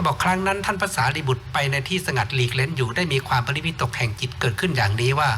านบอกครั้งนั้นท่านภาษาลีบุตรไปในที่สงัดหลีกเล้นอยู่ได้มีความปริวิตกแห่งจิตเกิดขึ้นอย่างนี้ว่า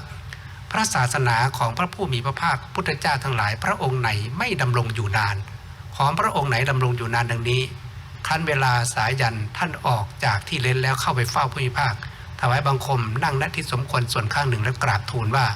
พระศาสนาของพระผู้มีพระภาคพุทธเจ้าทั้งหลาย พระองค์ไหนไม่ดำรงอยู่นาน ของพระองค์ไหนดำรงอยู่นานดังนี้ครั้นเวลาสายยันท่านออกจากที่เล้นแล้วเข้าไปเฝ้าผู้มีพระภาคถวายบังคมนั่งณที่สมควรส่วนข้างหนึ่งแล้วกราบทูลว่า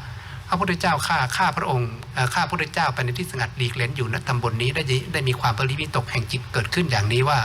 พระพุทธเจ้าข้าข้าพระองค์ข้าพระพุทธเจ้าไปในที่สงัดหลีกเล้นอยู่ณตำบลนนี้ได้ได้มีความปริวิตกแห่งจิตเกิดขึ้นอย่างนี้ว่า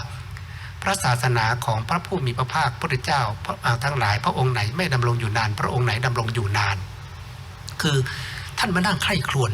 พระศาสนาของพระผู้มีพระภาคพุทธเจ้าพระทั้งหลาย พระองค์ไหนไม่ดำรงอยู่นาน พระองค์ไหนดำรงอยู่นาน คือท่านมานั่งใคร่ครวญ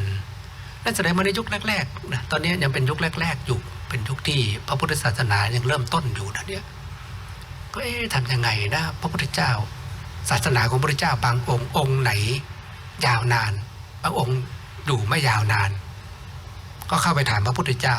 นั่นแสดงมาในยุคแรกๆนะตอนนี้ยังเป็นยุคแรก ๆ อยู่เป็นยุคที่พระพุทธศาสนายังเริ่มต้นอยู่นะเนี่ยก็เอ๊ะทำยังไงนะพระพุทธเจ้า ศาสนาของพระพุทธเจ้าบางองค์องค์ไหน ยาวนาน บางองค์อยู่ไม่ยาวนาน ก็เข้าไปถามพระพุทธเจ้า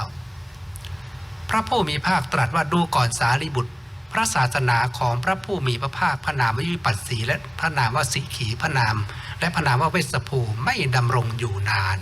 พระผู้มีภาคตรัสว่าดูก่อนสารีบุตร พระศาสนาของพระผู้มีพระภาคพระนามวิปัสสีและพระนามว่าสิกขีพระนาม และพระนามว่าเวสสภูไม่ดำรงอยู่นาน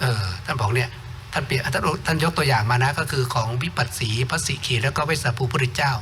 เออท่านบอกเนี่ยท่านเปรียบท่านท่านยกตัวอย่างมานะก็คือของวิปัสสีพระสิกขีแล้วก็เวสสภูพระพุทธเจ้า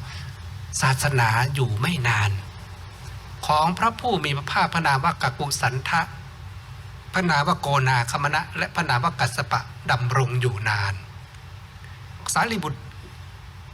ศาสนาอยู่ไม่นาน ของพระผู้มีพระภาคพระนามว่ากักุสันทะพระนามว่าโกนาคมณะ และพระนามว่ากัสสปะดำรงอยู่นาน สารีบุตร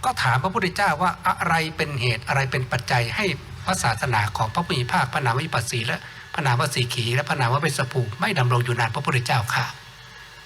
ก็ถามพระพุทธเจ้าว่าอะไรเป็นเหตุอะไรเป็นปัจจัยให้พระศาสนาของพระผู้มีภาคพระนามวิปัสสีและพระนามวสีขีและพระนามว่าเวสสภูไม่ดำรงอยู่นานพระพุทธเจ้าค่ะ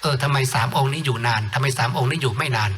เออทำไมสามองค์นี้อยู่นานทำไมสามองค์นี้อยู่ไม่นาน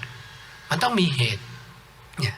มันต้องมีเหตุเนี่ย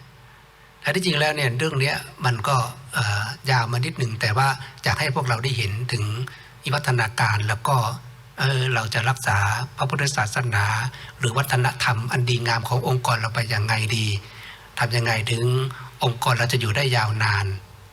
แต่ที่จริงแล้วเนี่ยเรื่องเนี้ยมันก็ยาวมานิดหนึ่งแต่ว่าอยากให้พวกเราได้เห็นถึงวิวัฒนาการแล้วก็ เออเราจะรักษาพระพุทธศาสนา หรือวัฒนธรรมอันดีงามขององค์กรเราไปอย่างไงดีทำยังไงถึงองค์กรเราจะอยู่ได้ยาวนาน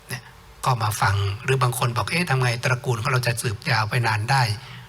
เนี่ยก็มาฟังหรือบางคนบอกเอ๊ะทำไงตระกูลของเราจะสืบยาวไปนานได้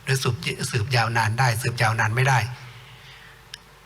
หรือสืบสืบยาวนานได้ สืบยาวนานไม่ได้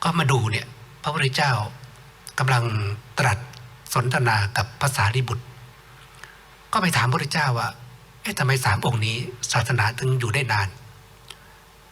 ก็มาดูเนี่ยพระพุทธเจ้ากำลังตรัสสนทนากับภาษาริบุตร ก็ไปถามพระพุทธเจ้าว่าเอ๊ะทำไมสามองค์นี้ศาสนาถึงอยู่ได้นาน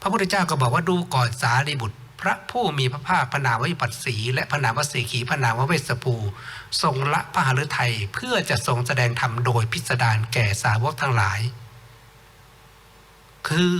ระพุทธเจ้าก็บอกว่าดูก่อนสารีบุตร พระผู้มีพระภาคพนามวิปัสสี และพนามวสีขีพนามวเวสสภูทรงละพระหฤทัยเพื่อจะทรงแสดงธรรมโดยพิสดารแก่สาวกทั้งหลาย คือ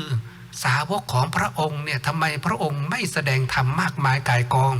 สาวกของพระองค์เนี่ยทำไมพระองค์ไม่แสดงธรรมมากมายกายกอง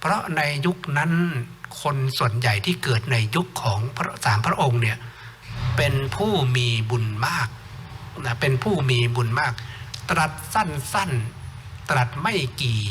เพราะในยุคนั้นคนส่วนใหญ่ที่เกิดในยุคของพระสามพระองค์เนี่ยเป็นผู้มีบุญมากนะเป็นผู้มีบุญมาก ตรัสสั้นๆ ตรัสไม่กี่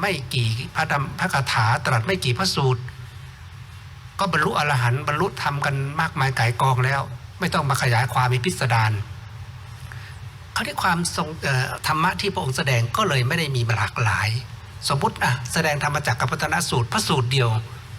ไม่กี่พระธรรมพระคาถาตรัสไม่กี่พระสูตร ก็บรรลุอรหันต์บรรลุธรรมกันมากมายไก่กองแล้ว ไม่ต้องมาขยายความมีพิสดารเขาได้ความทรงธรรมะที่พระองค์แสดงก็เลยไม่ได้มีหลากหลาย สมมติอะแสดงธรรมจักรกับพัฒนสูตรพระสูตรเดียว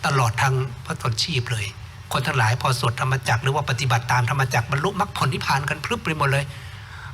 ตลอดทางพระชนชีพเลย คนทั้งหลายพอสวดธรรมจักรหรือว่าปฏิบัติตามธรรมจักรบรรลุมรรคผลนิพพานกันพรึบไปหมดเลย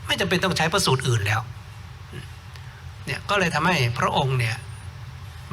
ไม่จำเป็นต้องใช้พระสูตรอื่นแล้วเนี่ยก็เลยทำให้พระองค์เนี่ย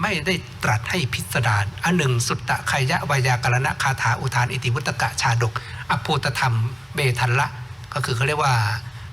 ไม่ได้ตรัสให้พิสดารอันหนึ่ง สุตตะไคยะวายากรณะคาถาอุทาน อิติวุตกะชาดกอภูตธรรมเบทันละ ก็คือเขาเรียกว่า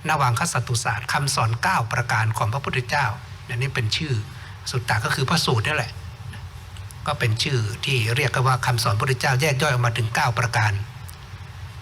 นาวังคสัตุศาสตร์คำสอน 9 ประการของพระพุทธเจ้าเนี่ยนี่เป็นชื่อสุตตะก็คือพระสูตรนี่แหละ ก็เป็นชื่อที่เรียกกันว่าคำสอนพระพุทธเจ้าแยกย่อยออกมาถึง 9 ประการ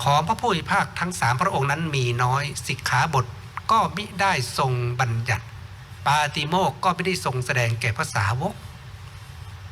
ของพระผู้มีภาคทั้งสามพระองค์นั้นมีน้อยสิกขาบท ก็มิได้ทรงบัญญัติ ปาติโมกก็ไม่ได้ทรงแสดงแก่ภาษาวก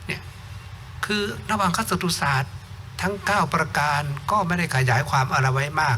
เนี่ยคือระหว่างคัสตุศาสตร์ทั้ง 9 ประการก็ไม่ได้ขยายความอะไรไว้มาก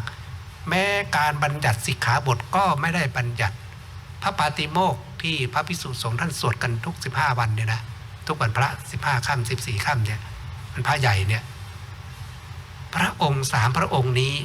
แม้การบัญญัติสิกขาบทก็ไม่ได้บัญญัติ พระปาติโมกที่พระพิสุสงฆ์ท่านสวดกันทุก 15 วันเนี่ยนะทุกวันพระ 15ค่ำ14ค่ำเนี่ยมันพระใหญ่เนี่ยพระองค์สามพระองค์นี้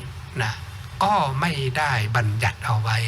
นะก็ไม่ได้บัญญัติเอาไว้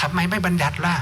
ทำไมไม่บัญญัติล่ะ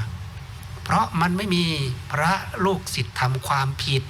เพราะมันไม่มีพระลูกศิษย์ทำความผิด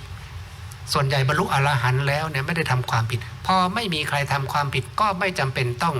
ส่วนใหญ่บรรลุอรหันต์แล้วเนี่ยไม่ได้ทำความผิด พอไม่มีใครทำความผิดก็ไม่จำเป็นต้อง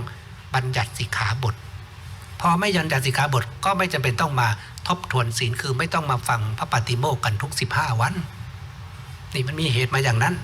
บัญญัติสิกขาบท พอไม่ยันจัดสิกขาบทก็ไม่จำเป็นต้องมาทบทวนศีลคือไม่ต้องมาฟังพระปฏิโมกข์กันทุก 15 วัน นี่มันมีเหตุมาอย่างนั้น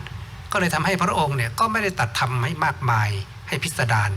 ก็เลยทำให้พระองค์เนี่ยก็ไม่ได้ตัดทำให้มากมายให้พิสดาร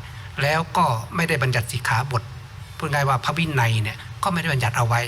แล้วก็ไม่ได้บัญญัติสิกขาบทพูดง่ายว่าพระวินัยเนี่ย ก็ไม่ได้บัญญัติเอาไว้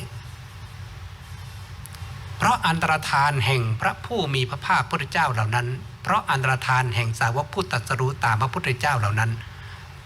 เพราะอันตรธานแห่งพระผู้มีพระภาคพุทธเจ้าเหล่านั้น เพราะอันตรธานแห่งสาวกผู้ตรัสรู้ตามพระพุทธเจ้าเหล่านั้น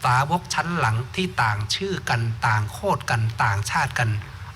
สาวกชั้นหลังที่ต่างชื่อกันต่างโคดกันต่างชาติกัน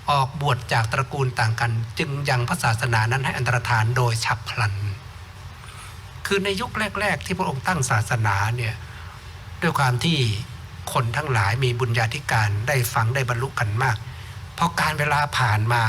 ออกบวชจากตระกูลต่างกัน จึงยังพระศาสนานั้นให้อันตรธานโดยฉับพลัน คือในยุคแรก ๆ ที่พระองค์ตั้งศาสนาเนี่ยด้วยความที่คนทั้งหลายมีบุญญาธิการได้ฟังได้บรรลุกันมาก พอการเวลาผ่านมา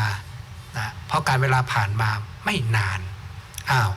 นะพอการเวลาผ่านมาไม่นานอ้าว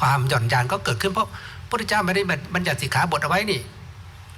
ความหย่อนยานก็เกิดขึ้นเพราะพระพุทธเจ้าไม่ได้บัญญัติสิกขาบทเอาไว้นี่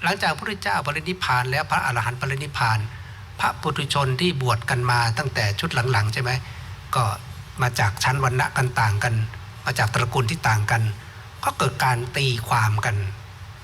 หลังจากพระพุทธเจ้าปรินิพานแล้วพระอรหันต์ปรินิพพาน พระปุถุชนที่บวชกันมาตั้งแต่ชุดหลังๆใช่ไหมก็มาจากชั้นวรรณะกันต่างกัน มาจากตระกูลที่ต่างกัน ก็เกิดการตีความกัน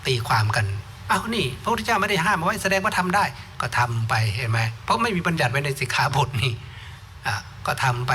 ตีความกัน เอ้านี่พระพุทธเจ้าไม่ได้ห้ามเอาไว้แสดงว่าทำได้ ก็ทำไปเห็นไหมเพราะไม่มีบัญญัติไว้ในสิกขาบทนี่อะก็ทำไป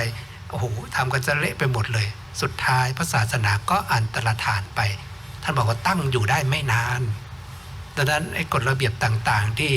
โอ้โหทำกันจะเละไปหมดเลย สุดท้ายพระศาสนาก็อันตรธานไป ท่านบอกว่าตั้งอยู่ได้ไม่นานดังนั้นไอ้กฎระเบียบต่างๆที่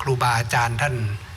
ครูบาอาจารย์ท่าน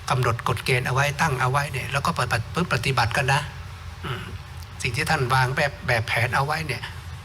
กำหนดกฎเกณฑ์เอาไว้ตั้งเอาไว้เนี่ยแล้วก็ปฏิบัติปฏิบัติกันนะสิ่งที่ท่านวางแบบแบบแผนเอาไว้เนี่ย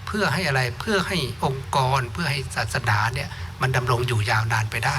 เพื่อให้อะไรเพื่อให้องค์กรเพื่อให้ศาสนาเนี่ยมันดำรงอยู่ยาวนานไปได้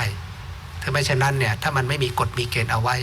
ถ้าไม่เช่นนั้นเนี่ยถ้ามันไม่มีกฎมีเกณฑ์เอาไว้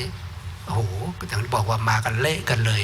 โอ้โหอย่างที่บอกว่ามากันเละกันเลย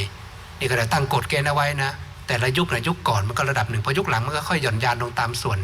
นี่ก็ได้ตั้งกฎเกณฑ์เอาไว้นะ แต่ละยุคนะยุคก่อนมันก็ระดับหนึ่งพอยุคหลังมันก็ค่อยหย่อนยานลงตามส่วน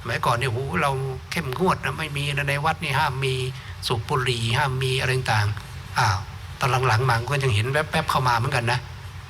สมัยก่อนเนี่ยโอ้โหเราเข้มงวดนะไม่มีนะในวัดนี่ห้ามมีสูบบุหรี่ห้ามมีอะไรต่างอ้าวตอนหลังๆมาก็ยังเห็นแวบๆเข้ามาเหมือนกันนะ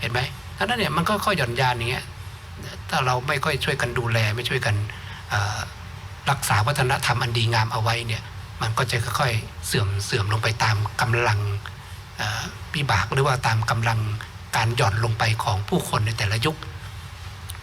เห็นไหมท่านั้นเนี่ยมันก็ค่อยหย่อนยานอย่างเงี้ย ถ้าเราไม่ค่อยช่วยกันดูแลไม่ช่วยกันรักษาวัฒนธรรมอันดีงามเอาไว้เนี่ยมันก็จะค่อยๆเสื่อมเสื่อมลงไปตามกำลังเอ่อวิบากหรือว่าตามกำลังการหย่อนลงไปของผู้คนในแต่ละยุค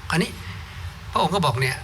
คราวนี้พระองค์ก็บอกเนี่ย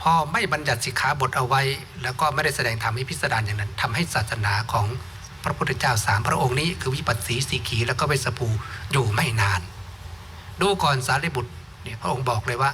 พอไม่บัญญัติสิกขาบทเอาไว้ แล้วก็ไม่ได้แสดงธรรมให้พิสดารอย่างนั้นทำให้ศาสนาของพระพุทธเจ้าสามพระองค์นี้คือวิปัสสีสีขีแล้วก็เวสสภูอยู่ไม่นาน ดูก่อนสารีบุตร เนี่ยพระองค์บอกเลยว่า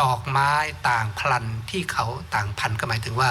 ดอกไม้ต่างพลันที่เขาต่างพันธุ์ก็หมายถึงว่า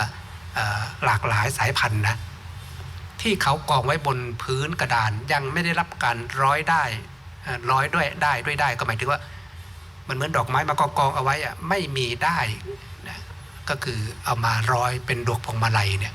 หลากหลายสายพันธุ์นะที่เขากองไว้บนพื้นกระดานยังไม่ได้รับการร้อยได้ร้อยด้วยได้ด้วยได้ก็หมายถึงว่า มันเหมือนดอกไม้มากองกองเอาไว้อะไม่มีได้นะก็คือเอามาร้อยเป็นดอกพวงมาลัยเนี่ย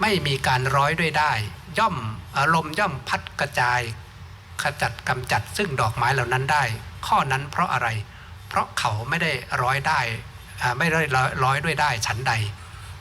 ไม่มีการร้อยด้วยได้ ย่อมอารมณ์ย่อมพัดกระจาย ขจัดกำจัดซึ่งดอกไม้เหล่านั้นได้ ข้อนั้นเพราะอะไร เพราะเขาไม่ได้ร้อยได้ไม่ได้ร้อยร้อยด้วยได้ฉันใด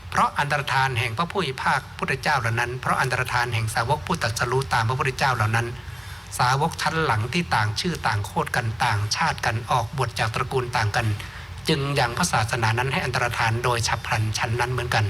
เพราะอันตรธานแห่งพระผู้มีภาคพุทธเจ้าเหล่านั้น เพราะอันตรธานแห่งสาวกผู้ตรัสรู้ตามพระพุทธเจ้าเหล่านั้น สาวกชั้นหลังที่ต่างชื่อต่างโคดกันต่างชาติกันออกบวชจากตระกูลต่างกัน จึงยังพระศาสนานั้นให้อันตรธานโดยฉับพลันชั้นนั้นเหมือนกัน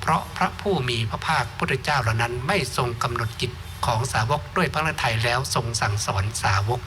เพราะพระผู้มีพระภาคพุทธเจ้าเหล่านั้นไม่ทรงกำหนดกิจ ของสาวกด้วยพระนทัยแล้วทรงสั่งสอนสาวก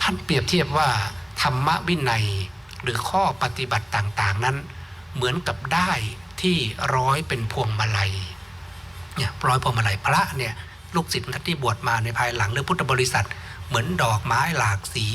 ท่านเปรียบเทียบว่า ธรรมวินัยหรือข้อปฏิบัติต่างๆนั้น เหมือนกับได้ที่ร้อยเป็นพวงมาลัยเนี่ยร้อยพวงมาลัยพระเนี่ยลูกศิษย์ที่บวชมาในภายหลังหรือพุทธบริษัท เหมือนดอกไม้หลากสี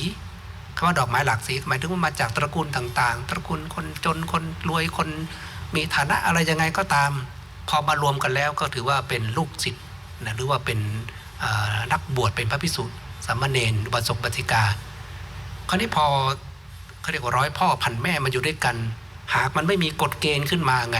คำว่าดอกไม้หลากสีหมายถึงว่ามาจากตระกูลต่างๆ ตระกูลคนจนคนรวยคนมีฐานะอะไรยังไงก็ตาม พอมารวมกันแล้วก็ถือว่าเป็นลูกศิษย์ นะหรือว่าเป็นนักบวชเป็นพระภิกษุสามเณรบาสกบัติกา คราวนี้พอเขาเรียกว่าร้อยพ่อพันแม่มาอยู่ด้วยกัน หากมันไม่มีกฎเกณฑ์ขึ้นมาไง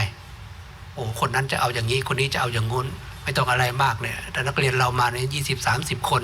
โอ้คนนั้นจะเอาอย่างนี้คนนี้จะเอาอย่างงู้น ไม่ต้องอะไรมากเนี่ยแต่นักเรียนเรามาในยี่สิบสามสิบคน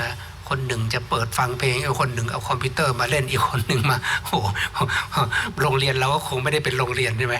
นะคนหนึ่งจะเปิดฟังเพลงอีกคนหนึ่งเอาคอมพิวเตอร์มาเล่นอีกคนหนึ่งมาโอ้โหโรงเรียนเราก็คงไม่ได้เป็นโรงเรียนใช่ไหม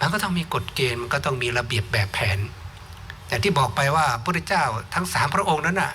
มันก็ต้องมีกฎเกณฑ์มันก็ต้องมีระเบียบแบบแผน อย่างที่บอกไปว่าพระพุทธเจ้าทั้งสามพระองค์นั้นน่ะ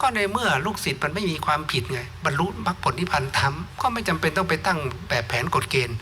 ก็ในเมื่อลูกศิษย์มันไม่มีความผิดไงบรรลุมรรคผลนิพพานธรรมก็ไม่จำเป็นต้องไปตั้งแบบแผนกฎเกณฑ์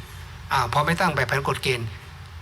อ่าวพอไม่ตั้งแบบแผนกฎเกณฑ์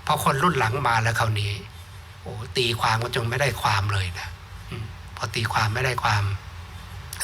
พอคนรุ่นหลังมาแล้วคราวนี้โอ้ตีความก็จงไม่ได้ความเลยนะพอตีความไม่ได้ความ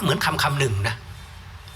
เหมือนคำคำหนึ่งนะ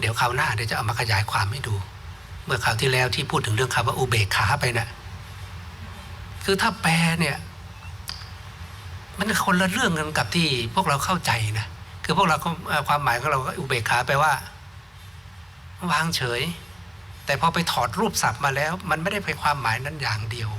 เดี๋ยวคราวหน้าเดี๋ยวจะเอามาขยายความให้ดู เมื่อคราวที่แล้วที่พูดถึงเรื่องคำว่าอุเบกขาไปน่ะคือถ้าแปลเนี่ย มันคนละเรื่องกันกับที่พวกเราเข้าใจนะคือพวกเราความหมายของเราก็อุเบกขาแปลว่า วางเฉย แต่พอไปถอดรูปศัพท์มาแล้ว มันไม่ได้ไปความหมายนั้นอย่างเดียว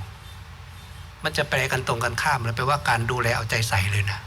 มันจะแปลกันตรงกันข้ามเลยแปลว่าการดูแลเอาใจใส่เลยนะ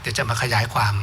เดี๋ยวจะมาขยายความ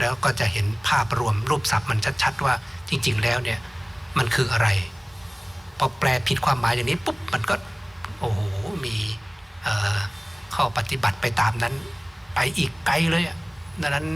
แล้วก็จะเห็นภาพรวมรูปศัพท์มันชัดๆว่าจริง ๆ แล้วเนี่ย มันคืออะไร พอแปลผิดความหมายอย่างนี้ปุ๊บมันก็ โอ้โหมีเอ่อ ข้อปฏิบัติไปตามนั้น ไปอีกไกลเลยดังนั้น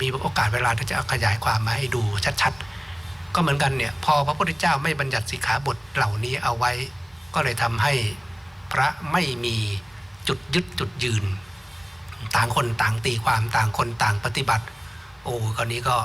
มีโอกาสเวลาที่จะขยายความมาให้ดูชัดๆ ก็เหมือนกันเนี่ยพอพระพุทธเจ้าไม่บัญญัติสิกขาบทเหล่านี้เอาไว้ ก็เลยทำให้พระไม่มีจุดยึดจุดยืน ต่างคนต่างตีความต่างคนต่างปฏิบัติ โอ้กรณีก็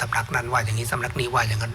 สำนักนั้นว่าอย่างนี้สำนักนี้ว่าอย่างนั้น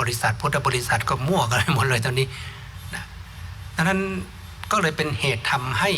บริษัทพุทธบริษัทก็มั่วกันไปหมดเลยตอนนี้นะดังนั้นก็เลยเป็นเหตุทำให้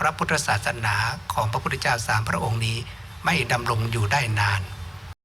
พระพุทธศาสนาของพระพุทธเจ้าสามพระองค์นี้ไม่ดำรงอยู่ได้นาน